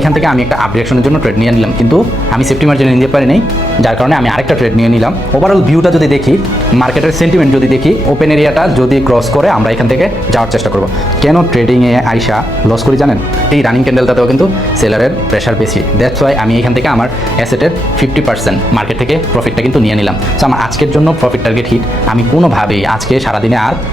এখান থেকে আমি একটা আপডেশনের জন্য ট্রেড নিয়ে নিলাম। কিন্তু আমি সেফটি মার্জিনে নিতে পারি নাই যার কারণে আমি আরেকটা ট্রেড নিয়ে নিলাম। ওভারঅল ভিউটা যদি দেখি মার্কেটের সেন্টিমেন্ট যদি দেখি ওপেন এরিয়াটা যদি ক্রস করে, আমরা এখান থেকে যাওয়ার চেষ্টা করব। কেন ট্রেডিংয়ে আইসা লস করি জানেন? এই রানিং ক্যান্ডেলটাতেও কিন্তু সেলারের প্রেশার বেশি। দ্যাটস ওয়াই আমি এখান থেকে আমার অ্যাসেটের ফিফটি পার্সেন্ট মার্কেট থেকে প্রফিটটা কিন্তু নিয়ে নিলাম। সো আমার আজকের জন্য প্রফিট টার্গেট হিট আমি কোনোভাবেই আজকে সারাদিনে আর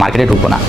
মার্কেটে ঢুকবো না।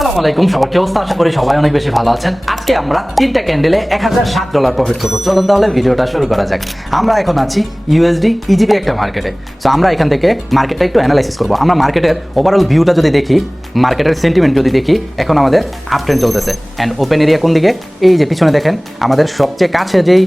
আসসালামু আলাইকুম, সবার কি আশা করি সবাই অনেক বেশি ভালো আছেন। আজকে আমরা তিনটা ক্যান্ডেলে এক হাজার সাত ডলার প্রফিট করব। চলুন তাহলে ভিডিওটা শুরু করা যাক। আমরা এখন আছি ইউএসডি ইজিপি একটা মার্কেটে সো আমরা এখান থেকে মার্কেটটা একটু অ্যানালাইসিস করব। আমরা মার্কেটের ওভারঅল ভিউটা যদি দেখি মার্কেটের সেন্টিমেন্ট যদি দেখি, এখন আমাদের আপ ট্রেন্ড চলতেছে। অ্যান্ড ওপেন এরিয়া কোন দিকে? এই যে পিছনে দেখেন, আমাদের সবচেয়ে কাছে যেই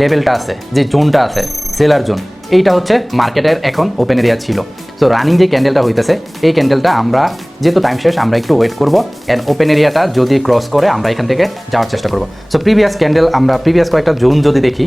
লেভেলটা আছে, যে জোনটা আছে সেলার জোন এইটা হচ্ছে মার্কেটের এখন ওপেন এরিয়া ছিল। সো রানিং যে ক্যান্ডেলটা হইতেছে, এই ক্যান্ডেলটা আমরা যেহেতু টাইম শেষ, আমরা একটু ওয়েট করব অ্যান্ড ওপেন এরিয়াটা যদি ক্রস করে, আমরা এখান থেকে যাওয়ার চেষ্টা করব। সো প্রিভিয়াস ক্যান্ডেল আমরা প্রিভিয়াস কয়েকটা জোন যদি দেখি,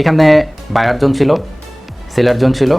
এখানে বায়ার জোন ছিল সেলার জোন ছিল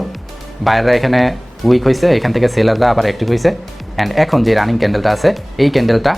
বায়াররা এখানে উইক হয়েছে এখান থেকে সেলাররা আবার অ্যাক্টিভ হয়েছে অ্যান্ড এখন যে রানিং ক্যান্ডেলটা আছে, এই ক্যান্ডেলটা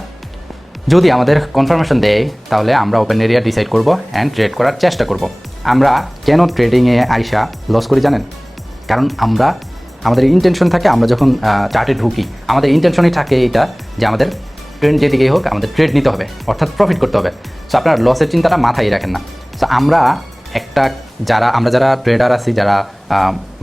যদি আমাদের কনফার্মেশন দেয়, তাহলে আমরা ওপেন এরিয়া ডিসাইড করব অ্যান্ড ট্রেড করার চেষ্টা করব। আমরা কেন ট্রেডিংয়ে আইসা লস করি জানেন? কারণ আমরা আমাদের ইন্টেনশন থাকে, আমরা যখন চার্টে ঢুকি, আমাদের ইন্টেনশনই থাকে এটা যে আমাদের ট্রেন্ড যেদিকেই হোক, আমাদের ট্রেড নিতে হবে, অর্থাৎ প্রফিট করতে হবে। সো আপনার লসের চিন্তাটা মাথায় রাখেন না। সো আমরা একটা, যারা, আমরা যারা ট্রেডার আছি, যারা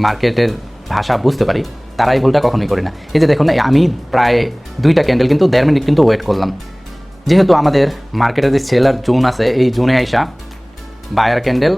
মার্কেটের ভাষা বুঝতে পারি, তারাই ভুলটা কখনোই করি না। এই যে দেখুন, আমি প্রায় দুইটা ক্যান্ডেল কিন্তু দেড় মিনিট কিন্তু ওয়েট করলাম। যেহেতু আমাদের মার্কেটের যে সেলার জোন আছে, এই জোনে আইসা বায়ার ক্যান্ডেল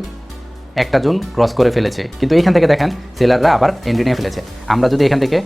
একটা জোন ক্রস করে ফেলেছে। কিন্তু এইখান থেকে দেখেন, সেলাররা আবার এন্ট্রি নিয়ে ফেলেছে। আমরা যদি এখান থেকে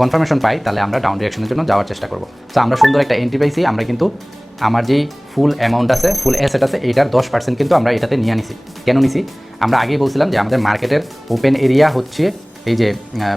কনফার্মেশন পাই, তাহলে আমরা ডাউন ডিরেকশনের জন্য যাওয়ার চেষ্টা করব। তো আমরা সুন্দর একটা এন্ট্রি পাইছি। আমরা কিন্তু আমার যেই ফুল অ্যামাউন্ট আছে ফুল অ্যাসেট আছে, এইটার দশ পার্সেন্ট কিন্তু আমরা এটাতে নিয়ে নিছি। কেন নিছি? আমরা আগেই বলছিলাম যে আমাদের মার্কেটের ওপেন এরিয়া হচ্ছে এই যে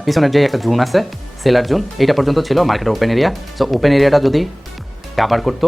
পিছনের যে একটা জোন আছে, সেলার জোন, এইটা পর্যন্ত ছিল মার্কেটের ওপেন এরিয়া সো ওপেন এরিয়াটা যদি কাভার করতো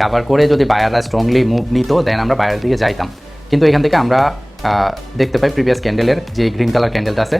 কাভার করে যদি বায়াররা স্ট্রংলি মুভ নিত দেন আমরা বায়ারের দিকে যাইতাম। কিন্তু এখান থেকে আমরা দেখতে পাই প্রিভিয়াস ক্যান্ডেলের যে গ্রিন কালার ক্যান্ডেলটা আছে,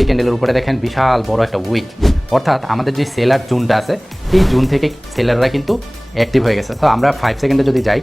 এই ক্যান্ডেলের উপরে দেখেন বিশাল বড় একটা উইক অর্থাৎ আমাদের যে সেলার জুনটা আছে, এই জুন থেকে সেলাররা কিন্তু অ্যাক্টিভ হয়ে গেছে। তো আমরা ফাইভ সেকেন্ডে যদি যাই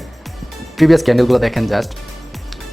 প্রিভিয়াস ক্যান্ডেলগুলো দেখেন জাস্ট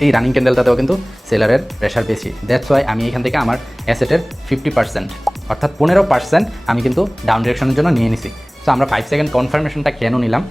এই রানিং ক্যান্ডেলটাতেও কিন্তু সেলারের প্রেশার বেশি। দ্যাটস ওয়াই আমি এখান থেকে আমার অ্যাসেটের ফিফটি পার্সেন্ট অর্থাৎ পনেরো পার্সেন্ট আমি কিন্তু ডাউন ডিরেকশনের জন্য নিয়ে নিছি। সো আমরা ফাইভ সেকেন্ড কনফার্মেশনটা কেন নিলাম?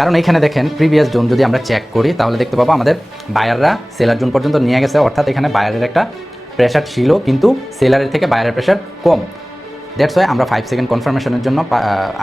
কারণ এখানে দেখেন প্রিভিয়াস জোন যদি আমরা চেক করি, তাহলে দেখতে পাবো আমাদের বায়াররা সেলার জোন পর্যন্ত নিয়ে গেছে। অর্থাৎ এখানে বায়ারের একটা প্রেশার ছিল, কিন্তু সেলারের থেকে বায়ারের প্রেশার কম। দ্যাটস ওয়াই আমরা ফাইভ সেকেন্ড কনফার্মেশনের জন্য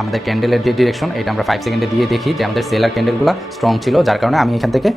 আমাদের ক্যান্ডেলের যে ডিরেকশন এটা আমরা ফাইভ সেকেন্ডে দিয়ে দেখি যে আমাদের সেলার ক্যান্ডেলগুলো স্ট্রং ছিল, যার কারণে আমি এখান থেকে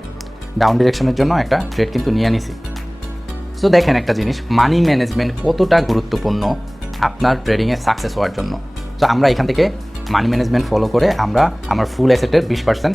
ডাউন ডিরেকশনের জন্য একটা ট্রেড কিন্তু নিয়ে নিছি। সো দেখেন একটা জিনিস মানি ম্যানেজমেন্ট কতটা গুরুত্বপূর্ণ আপনার ট্রেডিংয়ে সাকসেস হওয়ার জন্য। তো আমরা এখান থেকে মানি ম্যানেজমেন্ট ফলো করে আমরা আমার ফুল অ্যাসেটের বিশ পার্সেন্ট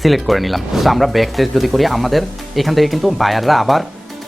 সিলেক্ট করে নিলাম। তো আমরা ব্যাক টেস্ট যদি করি, আমাদের এখান থেকে কিন্তু বায়াররা আবার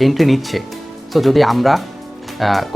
এন্ট্রি নিচ্ছে। সো যদি আমরা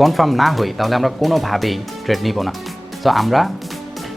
কনফার্ম না হই, তাহলে আমরা কোনোভাবেই ট্রেড নিব না। সো আমরা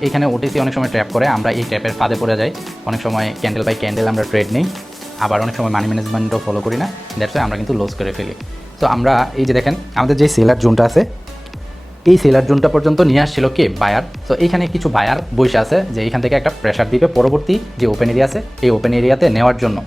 এখানে ওটিসি অনেক সময় ট্র্যাপ করে, আমরা এই ট্র্যাপের ফাঁদে পড়ে যাই। অনেক সময় ক্যান্ডেল বাই ক্যান্ডেল আমরা ট্রেড নিই। আবার অনেক সময় মানি ম্যানেজমেন্টও ফলো করি না। দ্যাটস আমরা কিন্তু লস করে ফেলি। তো আমরা এই যে দেখেন, আমাদের যে সেলার জোনটা আছে এই সেলার জোনটা পর্যন্ত নিয়ে আসছিল কে? বায়ার। তো এইখানে কিছু বায়ার বসে আছে যে এখান থেকে একটা প্রেশার দিবে পরবর্তী যে ওপেন এরিয়া আছে, এই ওপেন এরিয়াতে নেওয়ার জন্য।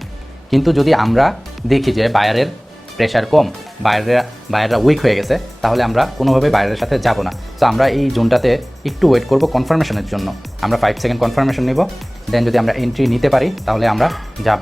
কিন্তু যদি আমরা দেখি যে বায়ারের প্রেশার কম, বায়াররা বায়াররা উইক হয়ে গেছে, তাহলে আমরা কোনোভাবে বায়ারের সাথে যাব না। তো আমরা এই জোনটাতে একটু ওয়েট করব কনফার্মেশনের জন্য। আমরা ফাইভ সেকেন্ড কনফার্মেশন নিব দেন যদি আমরা এন্ট্রি নিতে পারি, তাহলে আমরা যাব।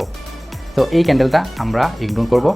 তো এই ক্যান্ডেলটা আমরা ইগনোর করব।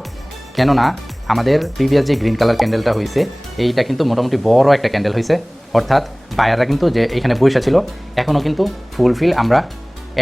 কেননা আমাদের প্রিভিয়াস যে গ্রিন কালার ক্যান্ডেলটা হয়েছে এইটা কিন্তু মোটামুটি বড় একটা ক্যান্ডেল হয়েছে অর্থাৎ বায়াররা কিন্তু যে এখানে বৈশা ছিল এখনও কিন্তু ফুলফিল আমরা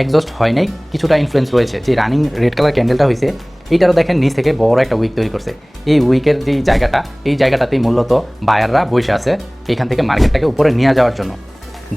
একজস্ট হয় নাই। কিছুটা ইনফ্লুয়েন্স রয়েছে যে রানিং রেড কালার ক্যান্ডেলটা হয়েছে এইটারও দেখেন নিচ থেকে বড় একটা উইক তৈরি করছে। এই উইকের যে জায়গাটা, এই জায়গাটাতেই মূলত বায়াররা বসে আছে এখান থেকে মার্কেটটাকে উপরে নিয়ে যাওয়ার জন্য।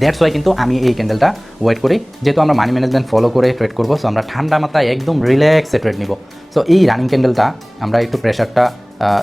দ্যাটস ওয়াই কিন্তু আমি এই ক্যান্ডেলটা ওয়েট করি। যেহেতু আমরা মানি ম্যানেজমেন্ট ফলো করে ট্রেড করব সো আমরা ঠান্ডা মাথায় একদম রিল্যাক্সে ট্রেড নিব। সো এই রানিং ক্যান্ডেলটা আমরা একটু প্রেশারটা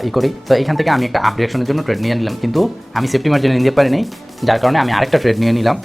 ই করি। তো এখান থেকে আমি একটা আপডেশনের জন্য ট্রেড নিয়ে নিলাম। কিন্তু আমি সেফটি মার্জিনে নিতে পারি নাই, যার কারণে আমি আরেকটা ট্রেড নিয়ে নিলাম।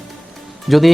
যদি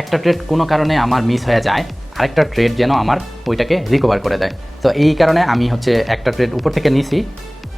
একটা ট্রেড কোনো কারণে আমার মিস হয়ে যায়, আরেকটা ট্রেড যেন আমার ওইটাকে রিকভার করে দেয়। তো এই কারণে আমি হচ্ছে একটা ট্রেড উপর থেকে নিছি।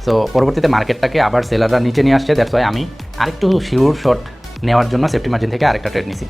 সো পরবর্তীতে মার্কেটটাকে আবার সেলাররা নিচে নিয়ে আসছে দ্যাটস ওয়াই আমি আরেকটু শিওর শট নেওয়ার জন্য সেফটি মার্জিন থেকে আরেকটা ট্রেড নিছি।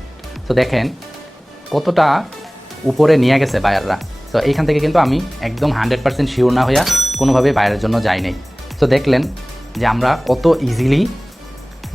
তো দেখেন কতটা উপরে নিয়ে গেছে বায়াররা তো এইখান থেকে কিন্তু আমি একদম হান্ড্রেড পার্সেন্ট শিওর না হইয়া কোনোভাবে বাইরের জন্য যাই নাই। তো দেখলেন যে আমরা কত ইজিলি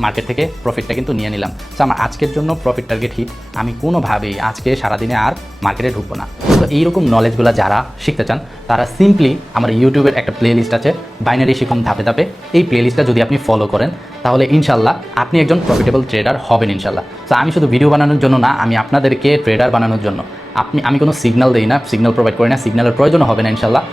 মার্কেট থেকে প্রফিটটা কিন্তু নিয়ে নিলাম। তো আমার আজকের জন্য প্রফিট টার্গেট হিট আমি কোনোভাবেই আজকে সারাদিনে আর মার্কেটে ঢুকবো না। তো এইরকম নলেজগুলো যারা শিখতে চান, তারা সিম্পলি আমার ইউটিউবের একটা প্লে লিস্ট আছে বাইনারি শিখুন ধাপে ধাপে। এই প্লে লিস্টটা যদি আপনি ফলো করেন, তাহলে ইনশাল্লাহ আপনি একজন প্রফিটেবল ট্রেডার হবেন ইনশাল্লাহ। তো আমি শুধু ভিডিও বানানোর জন্য না, আমি আপনাদেরকে ট্রেডার বানানোর জন্য। আপনি, আমি কোনো সিগনাল দিই না সিগনাল প্রোভাইড করি না সিগন্যালের প্রয়োজন হবে না ইনশাল্লাহ।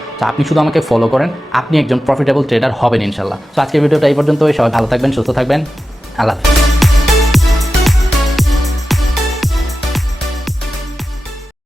তো আপনি শুধু আমাকে ফলো করেন, আপনি একজন প্রফিটেবল ট্রেডার হবেন ইনশাল্লাহ। তো আজকের ভিডিওটা এই পর্যন্ত সবাই ভালো থাকবেন, সুস্থ থাকবেন, আল্লাহ